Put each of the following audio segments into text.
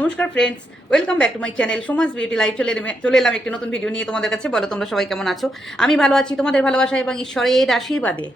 নমস্কার friends welcome back to my channel Soma's beauty live চলে চলে এলাম একটি নতুন ভিডিও নিয়ে তোমাদের কাছে। বলো, তোমরা সবাই কেমন আছো? আমি ভালো আছি, তোমাদের ভালোবাসা এবং ঈশ্বরের আশীর্বাদে।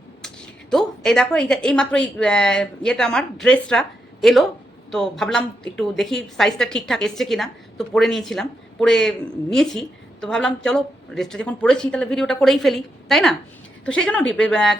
তো, এই দেখো এইটা এইমাত্র এই ইয়েটা আমার ড্রেসটা এলো। তো ভাবলাম একটু দেখি সাইজটা ঠিকঠাক এসছে কিনা। তো পরে নিয়েছিলাম, পরে নিয়েছি। তো ভাবলাম, চলো ড্রেসটা যখন পরেছি, তাহলে ভিডিওটা করেই ফেলি, তাই না? তো সেই জন্য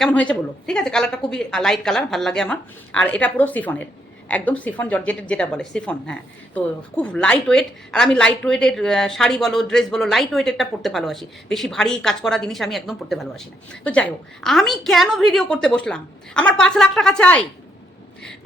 কেমন হয়েছে বলো? ঠিক আছে কালারটা খুবই লাইট কালার ভালো লাগে আমার। আর এটা পুরো সিফনের একদম সিফন জর্জেটের যেটা বলে সিফন হ্যাঁ। তো খুব লাইট ওয়েট আর আমি লাইট ওয়েটের শাড়ি বলো ড্রেস বলো লাইট ওয়েটেরটা পরতে ভালোবাসি। বেশি ভারী কাজ করা জিনিস আমি একদম পরতে ভালোবাসি না। তো যাই হোক আমি কেন ভিডিও করতে বসলাম? আমার পাঁচ লাখ টাকা চাই।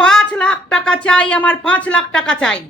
পাঁচ লাখ টাকা চাই আমার পাঁচ লাখ টাকা চাই।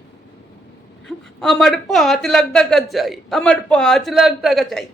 আমার পাঁচ লাখ টাকা চাই আমার পাঁচ লাখ টাকা চাই।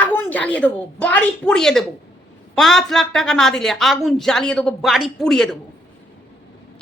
আগুন জ্বালিয়ে দেবো বাড়ি পুড়িয়ে দেবো। পাঁচ লাখ টাকা না দিলে আগুন জ্বালিয়ে দেবো বাড়ি পুড়িয়ে দেবো।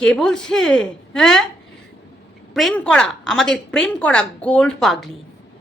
কে বলছে? হ্যাঁ? প্রেম করা, আমাদের প্রেম করা গোল্ড পাগলি।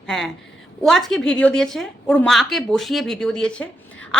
হ্যাঁ ও আজকে ভিডিও দিয়েছে, ওর মাকে বসিয়ে ভিডিও দিয়েছে,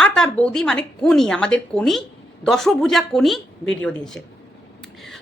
আর তার বৌদি মানে কনি, আমাদের কনি, দশভুজা কনি ভিডিও দিয়েছে।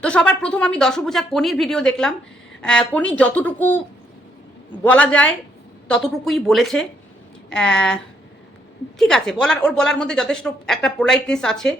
তো সবার প্রথম আমি দশভুজা কনির ভিডিও দেখলাম। কনি যতটুকু বলা যায়, ততটুকুই বলেছে। ঠিক আছে, বলার, ওর বলার মধ্যে যথেষ্ট একটা পোলাইটনেস আছে।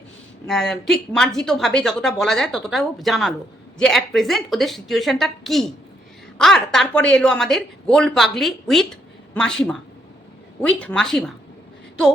ঠিক মার্জিতভাবে যতটা বলা যায় ততটা ও জানালো যে অ্যাট প্রেজেন্ট ওদের সিচুয়েশনটা কি। আর তারপরে এলো আমাদের গোল পাগলি উইথ মাসিমা উইথ মাসিমা। তো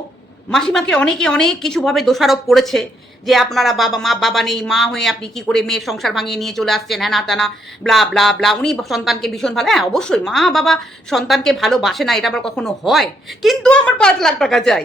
মাসিমাকে অনেকে অনেক কিছুভাবে দোষারোপ করেছে যে আপনারা বাবা মা, বাবা নেই, মা হয়ে আপনি কি করে মেয়ের সংসার ভাঙিয়ে নিয়ে চলে আসছেন হ্যাঁ না তানা ব্লা ব্লা ব্লা উনি সন্তানকে ভীষণ ভালো হ্যাঁ অবশ্যই মা, বাবা সন্তানকে ভালোবাসে না, এটা আবার কখনো হয়? কিন্তু আমার পাঁচ লাখ টাকা চাই।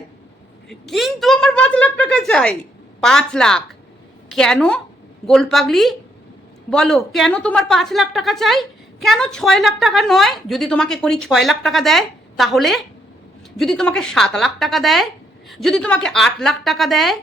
কিন্তু আমার পাঁচ লাখ টাকা চাই। পাঁচ লাখ। কেন? গোলপাগলি বলো, কেন তোমার পাঁচ লাখ টাকা চাই? কেন ছয় লাখ টাকা নয়? যদি তোমাকে কোনি ছয় লাখ টাকা দেয়, তাহলে? যদি তোমাকে সাত লাখ টাকা দেয়, যদি তোমাকে আট লাখ টাকা দেয়,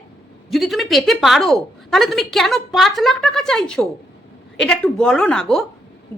যদি তুমি পেতে পারো, তাহলে তুমি কেন পাঁচ লাখ টাকা চাইছো? এটা একটু বলো না গো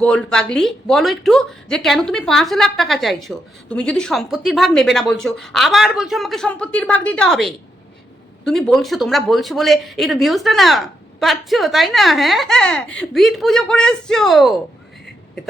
গোল্ড পাগলি। বলো একটু যে কেন তুমি পাঁচ লাখ টাকা চাইছো? তুমি যদি সম্পত্তির ভাগ নেবে না বলছো, আবার বলছো আমাকে সম্পত্তির ভাগ দিতে হবে। তুমি বলছো, তোমরা বলছো বলে একটু ভিউজটা না, পাচ্ছ, তাই না? হ্যাঁ হ্যাঁ ভিট পুজো করে এসছো।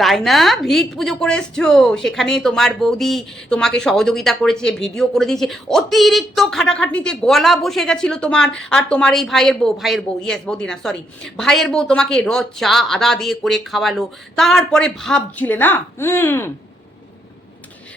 তাই না? ভিট পুজো করে এসছো। সেখানে তোমার বৌদি তোমাকে সহযোগিতা করেছে ভিডিও করে দিয়েছে। অতিরিক্ত খাটাখাটনিতে গলা বসে গেছিল তোমার। আর তোমার এই ভাইয়ের বউ ভাইয়ের বউ ইয়েস বৌদি না সরি ভাইয়ের বউ তোমাকে র, চা, আদা দিয়ে করে খাওয়ালো। তারপরে ভাবছিলে না? হুম।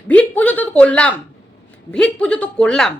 ভিট পুজো তো করলাম। ভিট পুজো তো করলাম।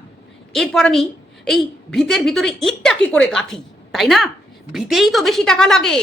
এরপর আমি এই ভিতের ভিতরে ইটটা কি করে গাঁথি? তাই না? ভিতেই তো বেশি টাকা লাগে।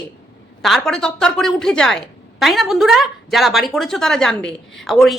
তারপরে তত্তর করে উঠে যায়। তাই না বন্ধুরা? যারা বাড়ি করেছ তারা জানবে। ওই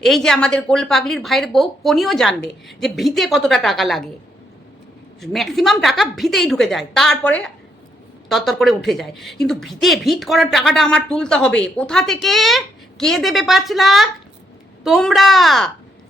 এই যে আমাদের গোল পাগলির ভাইয়ের বউ, কনিও জানবে যে ভিতে কতটা টাকা লাগে। ম্যাক্সিমাম টাকা ভিতেই ঢুকে যায়। তারপরে তত্তর করে উঠে যায়। কিন্তু ভিতে ভিত করার টাকাটা আমার তুলতে হবে। কোথা থেকে? কে দেবে পাঁচ লাখ? তোমরা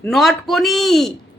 নট কনি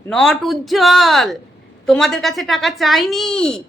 নট উজ্জ্বল। তোমাদের কাছে টাকা চাইনি।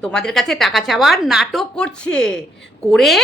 তোমাদের কাছে টাকা চাওয়ার নাটক করছে। করে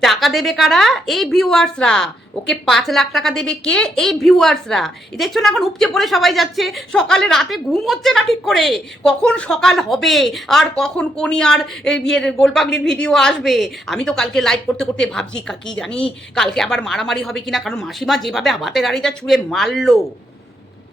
টাকা দেবে কারা? এই ভিউয়ার্সরা। ওকে পাঁচ লাখ টাকা দেবে কে? এই ভিউয়ার্সরা। দেখছ না এখন উপচে পড়ে সবাই যাচ্ছে? সকালে রাতে ঘুম হচ্ছে না ঠিক করে। কখন সকাল হবে? আর কখন কোনি আর বিয়ের গোলপাগলির ভিডিও আসবে? আমি তো কালকে লাইভ করতে করতে ভাবছি, কা- জানি? কালকে আবার মারামারি হবে কিনা? কারণ মাসিমা যেভাবে ভাতের হাড়িটা ছুঁড়ে মারলো।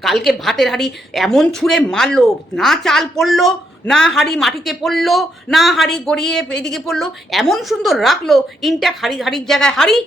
কালকে ভাতের হাড়ি এমন ছুঁড়ে মারলো না চাল পড়ল না হাড়ি মাটিতে পড়ল না হাড়ি গড়িয়ে এদিকে পড়ল এমন সুন্দর রাখল ইনট্যাক হাড়ি হাড়ির জায়গায় হাড়ি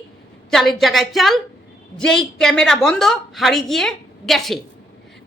চালের জায়গায় চাল যেই ক্যামেরা বন্ধ হাড়ি গিয়ে গেছে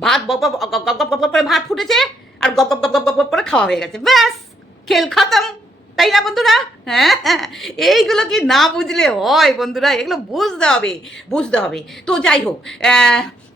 ভাত গপ গপ গপ গপ করে ভাত ফুটেছে আর গপ গপ গপ গপ করে খাওয়া হয়ে গেছে ব্যাস খেল খতম তাই না বন্ধুরা? হ্যাঁ হ্যাঁ, এইগুলো কি না বুঝলে হয় বন্ধুরা? এগুলো বুঝতে হবে বুঝতে হবে। তো যাই হোক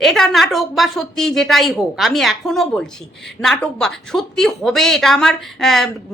এটা নাটক বা সত্যি যেটাই হোক আমি এখনও বলছি নাটক বা সত্যি হবে এটা আমার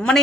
মানে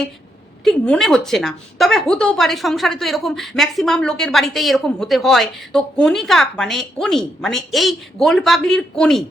ঠিক মনে হচ্ছে না। তবে হতেও পারে সংসারে তো এরকম ম্যাক্সিমাম লোকের বাড়িতেই এরকম হতে হয়। তো কণিকাক মানে কনি মানে এই গোল পাগলির কনি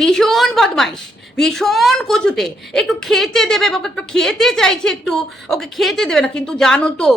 ভীষণ বদমাইশ, ভীষণ কচুতে। একটু খেতে দেবে, বাবা, একটু খেতে চাইছে একটু। ওকে খেতে দেবে না, কিন্তু জানো তো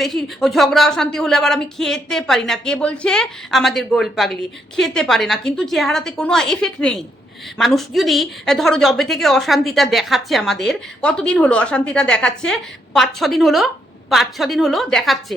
বেশি ঝগড়া, অশান্তি হলে আবার আমি খেতে পারি না। কে বলছে? আমাদের গোল পাগলি। খেতে পারে না, কিন্তু চেহারাতে কোনো এফেক্ট নেই। মানুষ যদি ধরো জবে থেকে অশান্তিটা দেখাচ্ছে আমাদের, কতদিন হলো অশান্তিটা দেখাচ্ছে? পাঁচ ছ দিন হলো? পাঁচ ছ দিন হলো দেখাচ্ছে।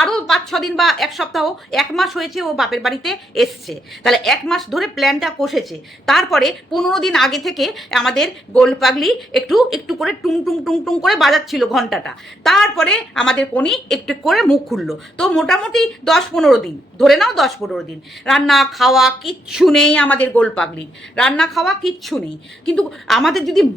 আরও পাঁচ ছ দিন বা এক সপ্তাহ, এক মাস হয়েছে ও বাপের বাড়িতে এসছে। তাহলে এক মাস ধরে প্ল্যানটা কষেছে। তারপরে পনেরো দিন আগে থেকে আমাদের গোল পাগলি একটু একটু করে টুং টুং টুং টুং করে বাজাচ্ছিল ঘন্টাটা। তারপরে আমাদের কোনি একটু করে মুখ খুললো। তো মোটামুটি দশ পনেরো দিন, ধরে নাও দশ পনেরো দিন। রান্না, খাওয়া কিচ্ছু নেই আমাদের গোল পাগলির রান্না, খাওয়া কিচ্ছু নেই। কিন্তু আমাদের যদি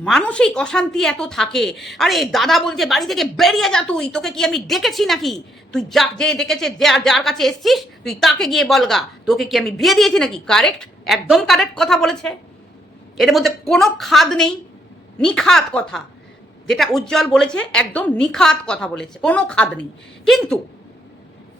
মানসিক অশান্তি এত থাকে, আরে দাদা বলছে বাড়ি থেকে বেরিয়ে যা তুই, তোকে কি আমি ডেকেছি নাকি? তুই যা, যে ডেকেছে যার যার কাছে এসছিস, তুই তাকে গিয়ে বলগা তোকে কি আমি বিয়ে দিয়েছি নাকি? কারেক্ট একদম কারেক্ট কথা বলেছে। এর মধ্যে কোনো খাদ নেই। নিখাত কথা। যেটা উজ্জ্বল বলেছে, একদম নিখাত কথা বলেছে। কোনো খাদ নেই। কিন্তু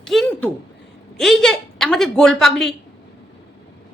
কিন্তু, এই যে আমাদের গোলপাগলি,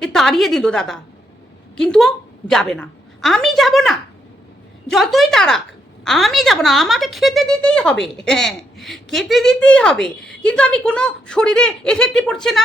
এ তাড়িয়ে দিল দাদা। কিন্তু যাবে না। আমি যাব না। যতই তারাক আমি যাব না, আমাকে খেতে দিতেই হবে। হ্যাঁ খেতে দিতেই হবে। কিন্তু আমি কোনো শরীরে এফেক্টই পড়ছে না,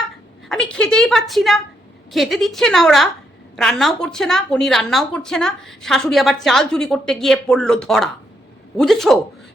আমি খেতেই পাচ্ছি না। খেতে দিচ্ছে না ওরা, রান্নাও করছে না, কোনি রান্নাও করছে না। শাশুড়ি আবার চাল চুরি করতে গিয়ে পড়ল ধরা। বুঝেছ?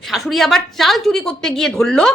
শাশুড়ি আবার চাল চুরি করতে গিয়ে ধরলো,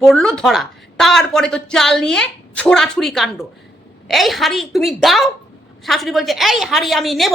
পড়ল ধরা। তারপরে তো চাল নিয়ে ছোড়াছুরি কাণ্ড। এই হাড়ি তুমি দাও। শাশুড়ি বলছে, এই হাড়ি আমি নেব।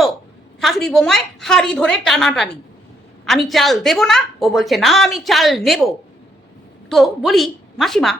শাশুড়ি বোমায় হাড়ি ধরে টানাটানি। আমি চাল দেব না। ও বলছে, না, আমি চাল নেব। তো বলি, মাসিমা,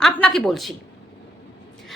আপনাকে বলছি।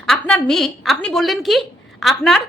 আপনার মেয়ে, আপনি বললেন কি, আপনার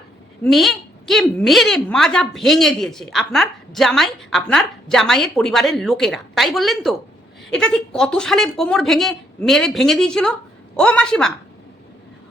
মেয়েকে মেরে মাজা ভেঙে দিয়েছে। আপনার জামাই, আপনার জামাইয়ের পরিবারের লোকেরা। তাই বললেন তো? এটা ঠিক কত সালে কোমর ভেঙে, মেরে ভেঙে দিয়েছিল? ও মাসিমা,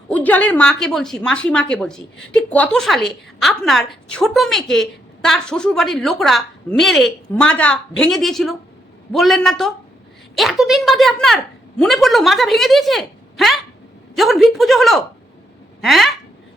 উজ্জ্বলের মাকে বলছি, মাসিমাকে বলছি, ঠিক কত সালে আপনার ছোট মেয়েকে তার শ্বশুরবাড়ির লোকরা মেরে, মাজা ভেঙে দিয়েছিল। বললেন না তো? এতদিন বাদে আপনার মনে পড়ল মাজা ভেঙে দিয়েছে? হ্যাঁ? যখন ভিত পুজো হলো? হ্যাঁ?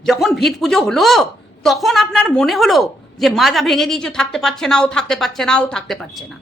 যখন ভিত পুজো হলো, তখন আপনার মনে হলো যে মাজা ভেঙে দিয়েছে, থাকতে পারছে না, ও থাকতে পারছে না, ও থাকতে পারছে না।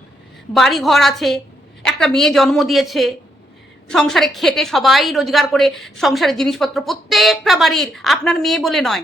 বাড়ি ঘর আছে, একটা মেয়ে জন্ম দিয়েছে, সংসারে খেটে সবাই রোজগার করে, সংসারের জিনিসপত্র প্রত্যেকটা বাড়ির আপনার মেয়ে বলে নয়।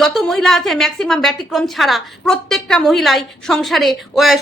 যত মহিলা আছে ম্যাক্সিমাম ব্যতিক্রম ছাড়া প্রত্যেকটা মহিলাই সংসারে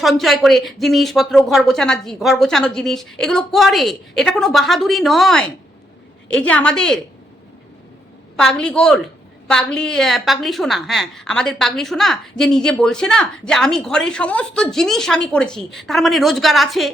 সঞ্চয় করে জিনিসপত্র, ঘর গোছানোর ঘর গোছানোর জিনিস, এগুলো করে। এটা কোনো বাহাদুরি নয়। এই যে আমাদের পাগলি গোল, পাগলি পাগলি সোনা হ্যাঁ আমাদের পাগলি সোনা যে নিজে বলছে না যে আমি ঘরের সমস্ত জিনিস আমি করেছি, তার মানে রোজগার আছে।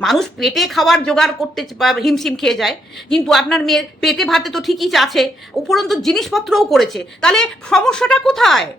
মানুষ পেটে খাওয়ার জোগাড় করতে হিমশিম খেয়ে যায়। কিন্তু আপনার মেয়ের পেটে ভাতে তো ঠিকই আছে, উপরন্তু জিনিসপত্রও করেছে। তাহলে সমস্যাটা কোথায়?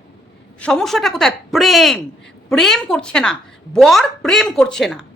সমস্যাটা কোথায়? প্রেম। প্রেম করছে না। বর প্রেম করছে না।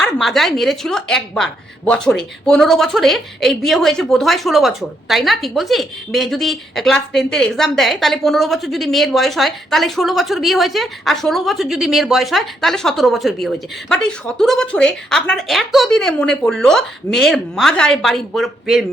আর মাজায় মেরেছিল একবার বছরে। পনেরো বছরে এই বিয়ে হয়েছে বোধহয় ষোলো বছর। তাই না? ঠিক বলছি? মেয়ে যদি ক্লাস টেন্থের এক্সাম দেয়, তাহলে পনেরো বছর যদি মেয়ের বয়স হয়, তাহলে ষোলো বছর বিয়ে হয়েছে। আর ষোলো বছর যদি মেয়ের বয়স হয়, তাহলে সতেরো বছর বিয়ে হয়েছে। বাট এই সতেরো বছরে আপনার এত দিনে মনে পড়ল, মেয়ের মাজায় বাড়ি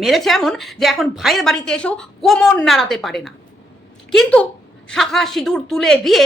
মেরেছে এমন যে এখন ভাইয়ের বাড়িতে এসেও কোমর নাড়াতে পারে না। কিন্তু শাখা সিঁদুর তুলে দিয়ে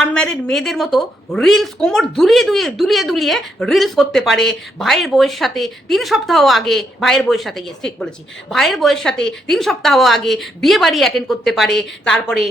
আনম্যারিড মেয়েদের মতো রিলস কোমর দুলিয়ে দুলিয়ে দুলিয়ে দুলিয়ে রিলস করতে পারে। ভাইয়ের বইয়ের সাথে তিন সপ্তাহ আগে, ভাইয়ের বউয়ের সাথে গিয়ে ঠিক বলেছি। ভাইয়ের বইয়ের সাথে তিন সপ্তাহ আগে বিয়ে বাড়ি অ্যাটেন্ড করতে পারে, তারপরে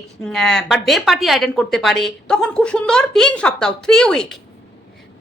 বার্থডে পার্টি অ্যাটেন্ড করতে পারে। তখন খুব সুন্দর, তিন সপ্তাহ থ্রি উইক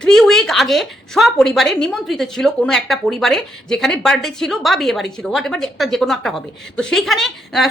থ্রি উইক আগে সপরিবারে নিমন্ত্রিত ছিল কোনো একটা পরিবারে যেখানে বার্থডে ছিল বা বিয়ে বাড়ি ছিল হোয়াট এভার একটা যে কোনো একটা হবে। তো সেইখানে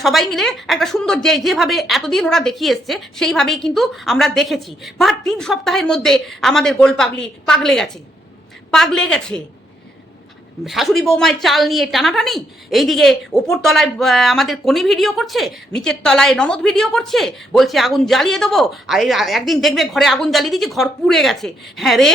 সবাই মিলে একটা সুন্দর যে, যেভাবে এতদিন ওরা দেখিয়ে এসছে, সেইভাবেই কিন্তু আমরা দেখেছি। বা তিন সপ্তাহের মধ্যে আমাদের গোল পাগলি পাগলে গেছে। পাগলে গেছে। শাশুড়ি বৌমায় চাল নিয়ে টানাটানি, এইদিকে ওপর তলায় আমাদের কোনি ভিডিও করছে, নিচের তলায় ননদ ভিডিও করছে, বলছে আগুন জ্বালিয়ে দেবো, আর একদিন দেখবে ঘরে আগুন জ্বালিয়ে দিয়েছি, ঘর পুড়ে গেছে। হ্যাঁ রে,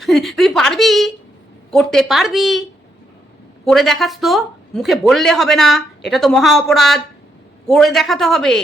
তুই পারবি? করতে পারবি? করে দেখাস তো, মুখে বললে হবে না, এটা তো মহা অপরাধ, করে দেখাতে হবে।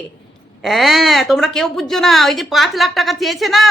হ্যাঁ তোমরা কেউ বুঝছ না, ওই যে পাঁচ লাখ টাকা চেয়েছে না,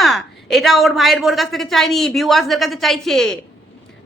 এটা ওর ভাইয়ের বোর কাছ থেকে চাইনি ভিউয়ার্সদের কাছে চাইছে।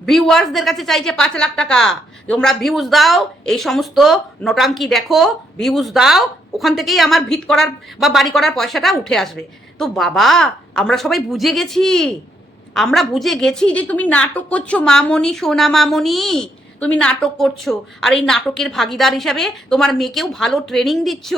ভিউয়ার্সদের কাছে চাইছে পাঁচ লাখ টাকা। তোমরা ভিউজ দাও, এই সমস্ত নোটাঙ্কি দেখো ভিউজ দাও, ওখান থেকেই আমার ভিত করার বা বাড়ি করার পয়সাটা উঠে আসবে। তো বাবা, আমরা সবাই বুঝে গেছি। আমরা বুঝে গেছি যে তুমি নাটক করছ, মামনি, সোনা মামনি। তুমি নাটক করছ। আর এই নাটকের ভাগিদার হিসাবে তোমার মেয়েকেও ভালো ট্রেনিং দিচ্ছ।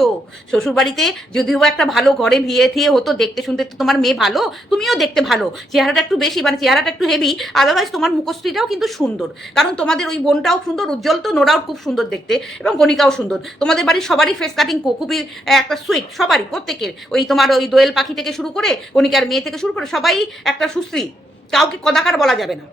শ্বশুরবাড়িতে যদিও একটা ভালো ঘরে বিয়ে থিয়ে হতো, দেখতে শুনতে তো তোমার মেয়ে ভালো, তুমিও দেখতে ভালো। চেহারাটা একটু বেশি মানে চেহারাটা একটু হেভি আদারওয়াইজ তোমার মুখশ্রীটাও কিন্তু সুন্দর। কারণ তোমাদের ওই বোনটাও সুন্দর, উজ্জ্বল তো, নোরাও খুব সুন্দর দেখতে, এবং কণিকাও সুন্দর। তোমাদের বাড়ির সবারই ফেস কাটিং খুবই একটা সুইট সবারই, প্রত্যেকের। ওই তোমার ওই দোয়েল পাখি থেকে শুরু করে, কণিকার মেয়ে থেকে শুরু করে, সবাই একটা সুশ্রী। কাউকে কদাকার বলা যাবে না।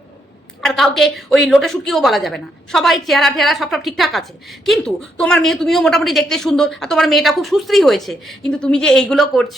আর কাউকে ওই লোটে শুটকিও বলা যাবে না। সবাই চেহারা টেহারা সব সব ঠিকঠাক আছে। কিন্তু তোমার মেয়ে তুমিও মোটামুটি দেখতে সুন্দর আর তোমার মেয়েটা খুব সুশ্রী হয়েছে। কিন্তু তুমি যে এইগুলো করছ,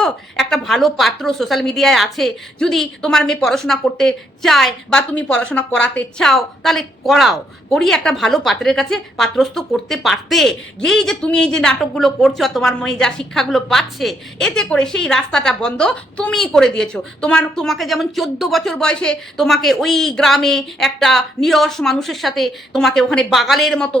একটা ভালো পাত্র সোশ্যাল মিডিয়ায় আছে, যদি তোমার মেয়ে পড়াশোনা করতে চায় বা তুমি পড়াশোনা করাতে চাও, তাহলে করাও। করিয়ে একটা ভালো পাত্রের কাছে পাত্রস্থ করতে পারতে। যেই যে তুমি এই যে নাটকগুলো করছ আর তোমার মেয়ে যা শিক্ষাগুলো পাচ্ছে, এতে করে সেই রাস্তাটা বন্ধ তুমিই করে দিয়েছ। তোমার, তোমাকে যেমন চোদ্দ বছর বয়সে তোমাকে ওই গ্রামে একটা নিরস মানুষের সাথে তোমাকে ওখানে বাগালের মতো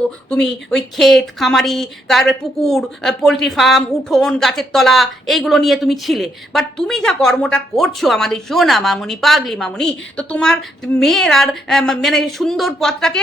তুমি ওই ক্ষেত, খামারি, তারপরে পুকুর পোলট্রি ফার্ম, উঠোন, গাছের তলা, এইগুলো নিয়ে তুমি ছিলে। বাট তুমি যা কর্মটা করছ আমাদের সোনা মামুনি, পাগলি মামুনি, তো তোমার মেয়ের আর মানে সুন্দর পথটাকে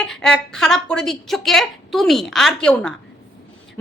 খারাপ করে দিচ্ছ কে? তুমি, আর কেউ না।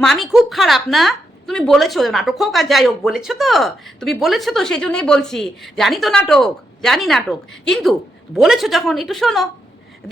মামি খুব খারাপ না? তুমি বলেছ নাটক হোক আর যাই হোক, বলেছ তো। তুমি বলেছ তো সেই জন্যই বলছি। জানি তো নাটক, জানি নাটক। কিন্তু বলেছ যখন, একটু শোনো।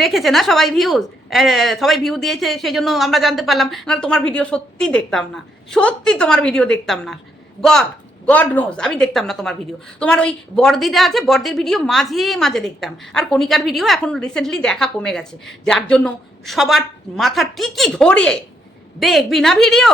দেখেছে না সবাই ভিউজ সবাই ভিউ দিয়েছে সেই জন্য আমরা জানতে পারলাম। না তোমার ভিডিও সত্যি দেখতাম না। সত্যি তোমার ভিডিও দেখতাম না। গড গড নোজ আমি দেখতাম না তোমার ভিডিও তোমার ওই বর্দিটা আছে, বর্দির ভিডিও মাঝে মাঝে দেখতাম। আর কণিকার ভিডিও এখন রিসেন্টলি দেখা কমে গেছে। যার জন্য সবার মাথা টিকি ধরে দেখবি না ভিডিও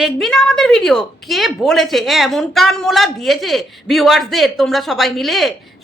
দেখবি না আমাদের ভিডিও কে বলেছে? এমন কান মোলা দিয়েছে ভিউয়ার্সদের তোমরা সবাই মিলে।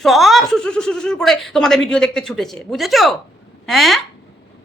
সব শুশু শুশু শুশু করে তোমাদের ভিডিও দেখতে ছুটেছে বুঝেছ হ্যাঁ?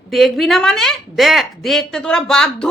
দেখবি না মানে? দেখ, দেখতে তোরা বাধ্য।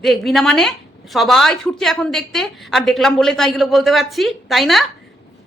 দেখবি না মানে? সবাই ছুটছে এখন দেখতে। আর দেখলাম বলে তো এইগুলো বলতে পারছি, তাই না?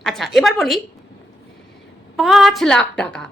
আচ্ছা এবার বলি, পাঁচ লাখ টাকা।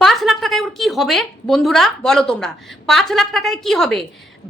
পাঁচ লাখ টাকায় ওর কি হবে? বন্ধুরা, বলো তোমরা। পাঁচ লাখ টাকায় কি হবে?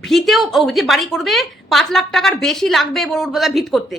ভিতেও ও যে বাড়ি করবে, পাঁচ লাখ টাকার বেশি লাগবে ওর বোধহয় ভিত করতে।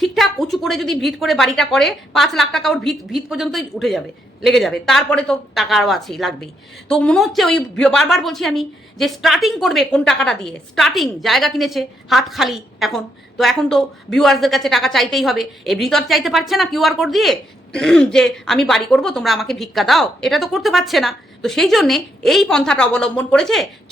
ঠিকঠাক উঁচু করে যদি ভিত করে বাড়িটা করে, পাঁচ লাখ টাকা ওর ভিত ভিত পর্যন্তই উঠে যাবে, লেগে যাবে। তারপরে তো টাকা আরও আছেই, লাগবেই। তো মনে হচ্ছে ওই বারবার বলছি আমি যে স্টার্টিং করবে কোন টাকাটা দিয়ে? স্টার্টিং জায়গা কিনেছে হাত খালি এখন। তো এখন তো ভিউয়ার্সদের কাছে টাকা চাইতেই হবে। এমনি তো আর চাইতে পারছে না কিউআর কোড দিয়ে, যে আমি বাড়ি করব, তোমরা আমাকে ভিক্ষা দাও। এটা তো করতে পারছে না। তো সেই জন্যে এই পন্থাটা অবলম্বন করেছে,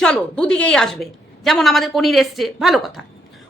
চলো দুদিকেই আসবে। যেমন আমাদের কনির এসছে, ভালো কথা।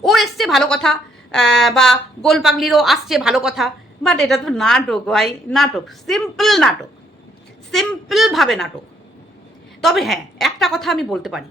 ও এসছে, ভালো কথা। বা গোল পাগলিরও আসছে ভালো কথা। বাট এটা তো নাটক, ভাই, নাটক। সিম্পল নাটক। সিম্পলভাবে নাটক। তবে হ্যাঁ একটা কথা আমি বলতে পারি।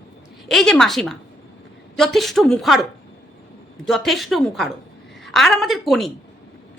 এই যে মাসিমা, যথেষ্ট মুখারো। যথেষ্ট মুখারো। আর আমাদের কনি,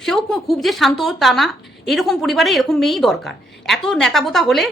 সেও খুব যে শান্ত, তা না। এরকম পরিবারে এরকম মেয়েই দরকার। এত নেতাবোতা হলে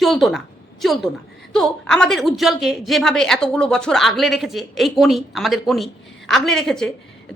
চলতো না চলতো না। তো আমাদের উজ্জ্বলকে যেভাবে এতগুলো বছর আগলে রেখেছে, এই কনি, আমাদের কনি, আগলে রেখেছে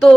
তো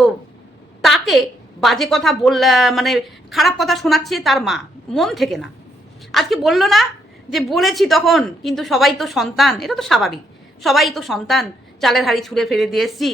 তাকে বাজে কথা বল মানে খারাপ কথা শোনাচ্ছে তার মা। মন থেকে না। আজকে বলল না যে বলেছি তখন, কিন্তু সবাই তো সন্তান, এটা তো স্বাভাবিক। সবাই তো সন্তান, চালের হাড়ি ছুঁড়ে ফেলে দিয়ে এসছি,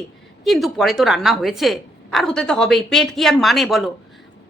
কিন্তু পরে তো রান্না হয়েছে। আর হতে তো হবেই, পেট কি আর মানে বলো?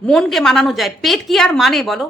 মনকে মানানো যায়। পেট কি আর মানে বলো?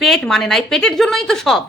পেট মানে না, এই পেটের জন্যই তো সব।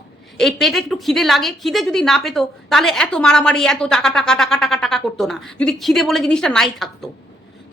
এই পেটে একটু খিদে লাগে, খিদে যদি না পেতো, তাহলে এত মারামারি, এত টাকা টাকা টাকা টাকা টাকা করতো না। যদি খিদে বলে জিনিসটা নাই থাকতো।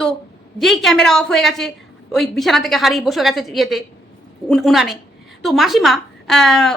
তো যেই ক্যামেরা অফ হয়ে গেছে, ওই বিছানা থেকে হারিয়ে বসে গেছে ইয়েতে উনানে। তো মাসিমা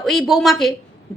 ওই বৌমাকে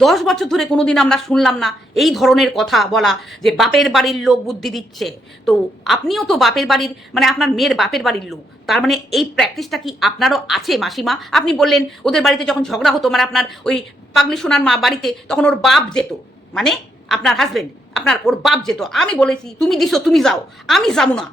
দশ বছর ধরে কোনোদিন আমরা শুনলাম না এই ধরনের কথা বলা যে বাপের বাড়ির লোক বুদ্ধি দিচ্ছে। তো আপনিও তো বাপের বাড়ির মানে আপনার মেয়ের বাপের বাড়ির লোক। তার মানে এই প্র্যাকটিসটা কি আপনারও আছে মাসিমা? আপনি বললেন ওদের বাড়িতে যখন ঝগড়া হতো মানে আপনার ওই পাগলি সোনার মা বাড়িতে তখন ওর বাপ যেত। মানে আপনার হাজবেন্ড আপনার ওর বাপ যেত। আমি বলেছি, তুমি দিছো, তুমি যাও। আমি যাব না।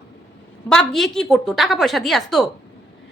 বাপ গিয়ে কি করতো? টাকা পয়সা দিয়ে আসতো?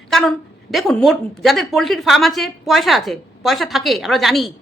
কারণ দেখুন, মোট যাদের পোলট্রির ফার্ম আছে, পয়সা আছে, পয়সা থাকে, আমরা জানি।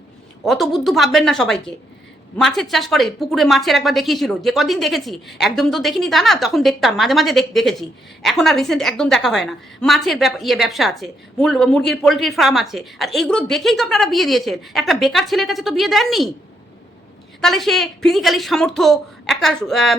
অত বুদ্ধ ভাববেন না সবাইকে। মাছের চাষ করে, পুকুরে মাছের একবার দেখিয়েছিল। যে কদিন দেখেছি, একদম তো দেখিনি তা না, তখন দেখতাম, মাঝে মাঝে দেখ- দেখেছি। এখন আর রিসেন্ট একদম দেখা হয় না। মাছের ইয়ে ব্যবসা আছে মুর- মুরগির পোলট্রির ফার্ম আছে। আর এইগুলো দেখেই তো আপনারা বিয়ে দিয়েছেন। একটা বেকার ছেলের কাছে তো বিয়ে দেননি। তাহলে সে ফিজিক্যালি সামর্থ্য একটা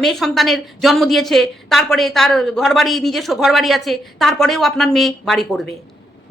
মেয়ে সন্তানের জন্ম দিয়েছে, তারপরে তার ঘরবাড়ি, নিজস্ব ঘরবাড়ি আছে, তারপরেও আপনার মেয়ে বাড়ি করবে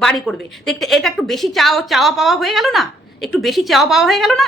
বাড়ি করবে। দেখতে, এটা একটু বেশি চাওয়া চাওয়া পাওয়া হয়ে গেল না? একটু বেশি চাওয়া পাওয়া হয়ে গেল না?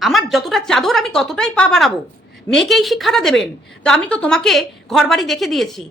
আমার যতটা চাদর আমি ততটাই পা বাড়াবো। মেয়েকেই শিক্ষাটা দেবেন। তো আমি তো তোমাকে ঘরবাড়ি দেখে দিয়েছি।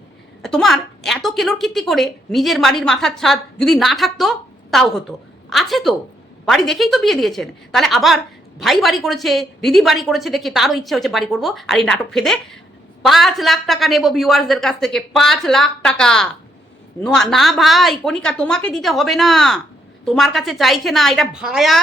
তোমার এত কেলোর কীর্তি করে নিজের বাড়ির মাথার ছাদ যদি না থাকতো, তাও হতো। আছে তো। বাড়ি দেখেই তো বিয়ে দিয়েছেন। তাহলে আবার ভাই বাড়ি করেছে, দিদি বাড়ি করেছে দেখে তারও ইচ্ছে হচ্ছে বাড়ি করব। আর এই নাটক ফেদে পাঁচ লাখ টাকা নেব ভিউয়ার্সদের কাছ থেকে, পাঁচ লাখ টাকা। না ভাই, কণিকা, তোমাকে দিতে হবে না। তোমার কাছে চাইছে না, এটা ভায়া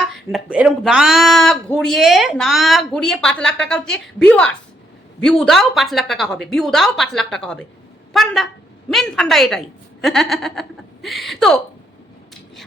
এরকম না ঘুরিয়ে না ঘুরিয়ে পাঁচ লাখ টাকা হচ্ছে ভিউয়ার্স ভিউ দাও, পাঁচ লাখ টাকা হবে। ভিউ দাও, পাঁচ লাখ টাকা হবে। ফান্ডা মেন ফান্ডা এটাই। তো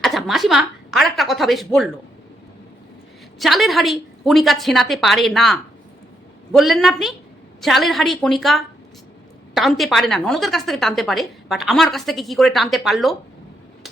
আচ্ছা মাসিমা আর একটা কথা বেশ বলল। চালের হাড়ি কণিকা ছেনাতে পারে না। বললেন না আপনি? চালের হাড়ি কণিকা টানতে পারে না। ননদের কাছ থেকে টানতে পারে বাট আমার কাছ থেকে কি করে টানতে পারল?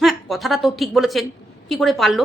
হ্যাঁ কথাটা তো ঠিক বলেছেন। কি করে পারল?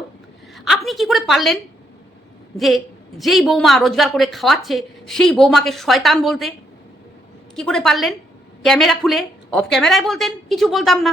আপনি কি করে পারলেন যে যেই বৌমা রোজগার করে খাওয়াচ্ছে, সেই বৌমাকে শয়তান বলতে? কি করে পারলেন? ক্যামেরা খুলে অফ ক্যামেরায় বলতেন, কিছু বলতাম না।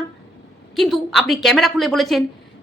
কিন্তু আপনি ক্যামেরা খুলে বলেছেন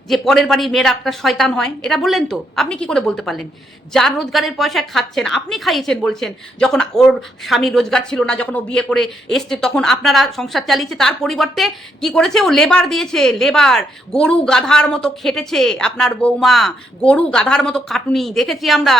যে পরের বাড়ির মেয়েরা একটা শয়তান হয় এটা বললেন তো, আপনি কি করে বলতে পারলেন? যার রোজগারের পয়সায় খাচ্ছেন, আপনি খাইয়েছেন বলছেন, যখন ওর স্বামী রোজগার ছিল না, যখন ও বিয়ে করে এসছে, তখন আপনারা সংসার চালিয়েছে, তার পরিবর্তে কি করেছে? ও লেবার দিয়েছে লেবার গরু গাধার মতো খেটেছে, আপনার বৌমা, গরু গাধার মতো খাটুনি, দেখেছি আমরা।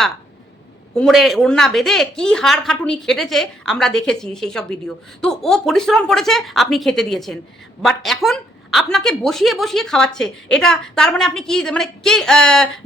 কোমরে ওড়না বেঁধে কি হাড় খাটুনি খেটেছে, আমরা দেখেছি সেই সব ভিডিও তো ও পরিশ্রম করেছে, আপনি খেতে দিয়েছেন। বাট এখন আপনাকে বসিয়ে বসিয়ে খাওয়াচ্ছে। এটা তার মানে আপনি কি মানে কে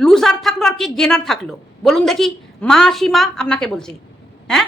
লুজার থাকল আর কে গেনার থাকল? বলুন দেখি, মা সীমা আপনাকে বলছি। হ্যাঁ?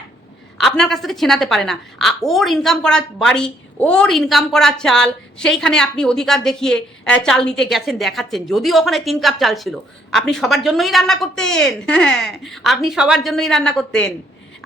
আপনার কাছ থেকে ছেনাতে পারে না। ওর ইনকাম করা বাড়ি, ওর ইনকাম করা চাল, সেইখানে আপনি অধিকার দেখিয়ে চাল নিতে গেছেন, দেখাচ্ছেন। যদিও ওখানে তিন কাপ চাল ছিল। আপনি সবার জন্যই রান্না করতেন। হ্যাঁ আপনি সবার জন্যই রান্না করতেন।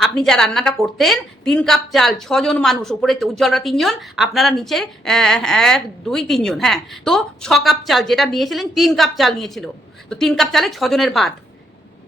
আপনি যা রান্নাটা করতেন, তিন কাপ চাল, ছজন মানুষ, উপরে উজ্জ্বলরা তিনজন, আপনারা নিচে এক, দুই, তিনজন হ্যাঁ। তো ছ কাপ চাল যেটা নিয়েছিলেন, তিন কাপ চাল নিয়েছিল। তো তিন কাপ চালে ছজনের ভাত।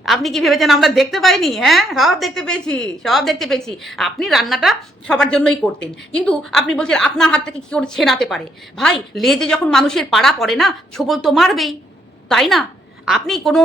আপনি কি ভেবেছেন আমরা দেখতে পাইনি? হ্যাঁ সব দেখতে পেয়েছি, সব দেখতে পেয়েছি। আপনি রান্নাটা সবার জন্যই করতেন। কিন্তু আপনি বলছেন, আপনার হাত থেকে কী করে ছেনাতে পারে? ভাই, লেজে যখন মানুষের পাড়া পড়ে না, ছোবল তো মারবেই, তাই না? আপনি কোনো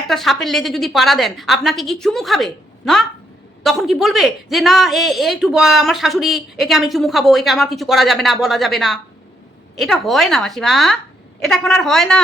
একটা সাপের লেজে যদি পাড়া দেন, আপনাকে কি চুমু খাবে? না? তখন কি বলবে যে, না, এ একটু আমার শাশুড়ি, একে আমি চুমু খাব, একে আমার কিছু করা যাবে না, বলা যাবে না। এটা হয় না, মাসিমা। এটা এখন আর হয় না।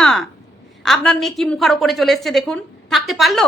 আপনার মেয়ে কি মুখারো করে চলে এসছে দেখুন। থাকতে পারল?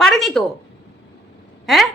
পারেনি তো। হ্যাঁ?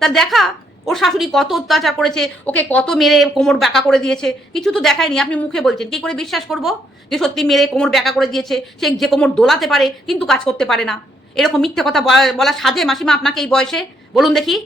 তা দেখা, ওর শাশুড়ি কত অত্যাচার করেছে, ওকে কত মেরে কোমর ব্যাকা করে দিয়েছে। কিছু তো দেখায়নি, আপনি মুখে বলছেন। কি করে বিশ্বাস করব? যে সত্যি মেরে কোমর ব্যাকা করে দিয়েছে, সে যে কোমর দোলাতে পারে, কিন্তু কাজ করতে পারে না। এরকম মিথ্যে কথা বলা সাজে মাসিমা আপনাকে এই বয়সে? বলুন দেখি,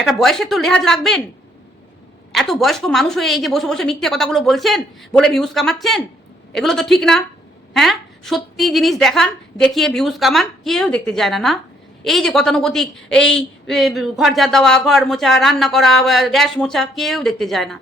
একটা বয়সের তো লেহাজ রাখবেন। এত বয়স্ক মানুষ হয়ে এই যে বসে বসে মিথ্যে কথাগুলো বলছেন, বলে ভিউজ কামাচ্ছেন, এগুলো তো ঠিক না হ্যাঁ? সত্যি জিনিস দেখান, দেখিয়ে ভিউজ কামান, কেউ দেখতে যায় না না? এই যে গতানুগতিক, এই ঘর ঝাড় দেওয়া, ঘর মোছা, রান্না করা গ্যাস মোছা, কেউ দেখতে যায় না।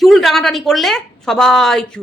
চুল টানাটানি করলে সবাই চু,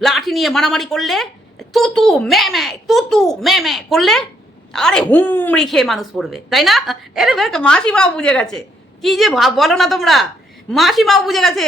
লাঠি নিয়ে মারামারি করলে তুতু মে মে তুতু মে মে করলে আরে হুমড়ি খেয়ে মানুষ পড়বে, তাই না? এরে মাসিমাও বুঝে গেছে। কি যে ভাব বলো না তোমরা, মাসিমাও বুঝে গেছে।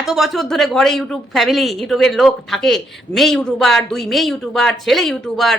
এত বছর ধরে ঘরে ইউটিউব ফ্যামিলি, ইউটিউবের লোক থাকে, মেয়ে ইউটিউবার, দুই মেয়ে ইউটিউবার, ছেলে ইউটিউবার।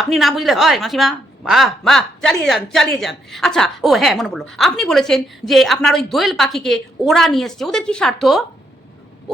আপনি না বুঝলে হয়, মাসিমা? বাহ বাহ, চালিয়ে যান চালিয়ে যান। আচ্ছা ও হ্যাঁ মনে পড়ল। আপনি বলেছেন যে আপনার ওই দোয়েল পাখিকে ওরা নিয়ে এসছে। ওদের কি স্বার্থ?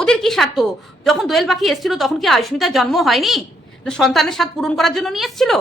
ওদের কি স্বার্থ? যখন দোয়েল পাখি এসেছিল, তখন কি আয়ুষ্মিতার জন্ম হয়নি? সন্তানের স্বাদ পূরণ করার জন্য নিয়ে এসেছিল?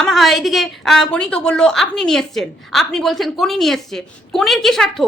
আমার এইদিকে কনি তো বলল, আপনি নিয়ে এসছেন। আপনি বলছেন কনি নিয়ে এসছে। কনির কী স্বার্থ?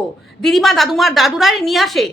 দিদিমা দাদুমার দাদুরাই নিয়ে আসে?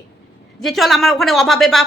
যে চল, আমার ওখানে অভাবে বা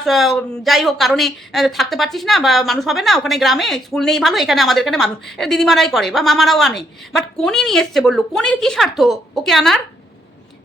যাই হোক কারণে থাকতে পারছিস না বা মানুষ হবে না, ওখানে গ্রামে, স্কুল নেই ভালো, এখানে আমাদের এখানে মানুষ। দিদিমারাই করে বা মামারাও আনে। বাট কোনি নিয়ে এসছে বলল কোনির কী স্বার্থ? ওকে আনার?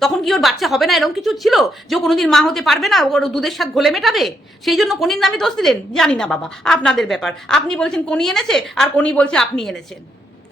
তখন কি ওর বাচ্চা হবে না? এরকম কিছু ছিল? যে কোনোদিন মা হতে পারবে না, ওর দুধের সাথে ঘোলে মেটাবে? সেই জন্য কনির নামে দোষ দিলেন? জানি না বাবা, আপনাদের ব্যাপার। আপনি বলছেন কোনি এনেছে, আর কোনি বলছে আপনি এনেছেন।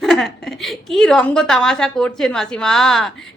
কি রঙ্গ তামাশা করছেন মাসিমা,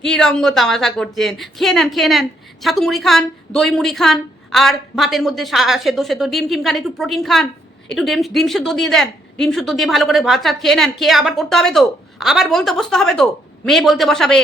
কি রঙ্গ তামাশা করছেন। খেয়ে নেন খেয়ে নেন। ছাতু মুড়ি খান, দই মুড়ি খান, আর ভাতের মধ্যে সেদ্ধ সেদ্ধ ডিম টিম খান, একটু প্রোটিন খান। একটু ডিম ডিম সেদ্ধ দিয়ে দেন। ডিম সেদ্ধ দিয়ে ভালো করে ভাত চাত খেয়ে নেন। খেয়ে আবার করতে হবে তো। আবার বলতে বসতে হবে তো। মেয়ে বলতে বসাবে।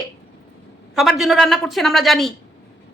সবার জন্য রান্না করছেন, আমরা জানি।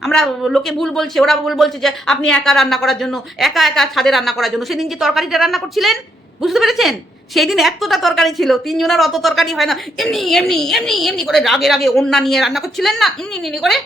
আমরা লোকে ভুল বলছে, ওরা ভুল বলছে যে আপনি একা রান্না করার জন্য, একা একা ছাদে রান্না করার জন্য। সেদিন যে তরকারিটা রান্না করছিলেন, বুঝতে পেরেছেন? সেই দিন এতটা তরকারি ছিল, তিনজনের অত তরকারি হয় না। এমনি এমনি এমনি এমনি করে রাগে রাগে ওন্না নিয়ে রান্না করছিলেন না? এমনি এমনি করে?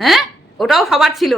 হ্যাঁ? ওটাও সবার ছিল।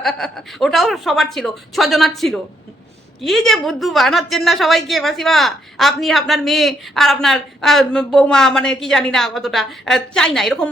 ওটাও সবার ছিল, ছজনার ছিল। কি যে বুদ্ধু বানাচ্ছেন না সবাইকে, মাসিমা? আপনি আপনার মেয়ে আর আপনার বৌমা মানে কি জানি না কতটা চাই না। এরকম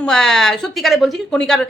সত্যিকারে বলছি কণিকার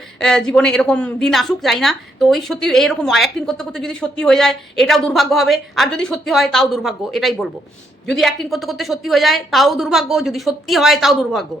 জীবনে এরকম দিন আসুক, চাই না। তো ওই সত্যি এরকম অ্যাক্টিং করতে করতে যদি সত্যি হয়ে যায়, এটাও দুর্ভাগ্য হবে। আর যদি সত্যি হয়, তাও দুর্ভাগ্য, এটাই বলব। যদি অ্যাক্টিং করতে করতে সত্যি হয়ে যায়, তাও দুর্ভাগ্য। যদি সত্যি হয়, তাও দুর্ভাগ্য।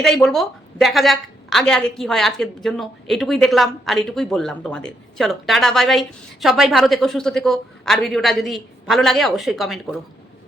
এটাই বলব। দেখা যাক। আগে আগে কি হয় আজকের জন্য এইটুকুই দেখলাম আর এইটুকুই বললাম তোমাদের। চলো, টাটা, বাই বাই। সবাই ভালো থেকো, সুস্থ থেকো। আর ভিডিওটা যদি ভালো লাগে, অবশ্যই কমেন্ট করো।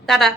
টাটা।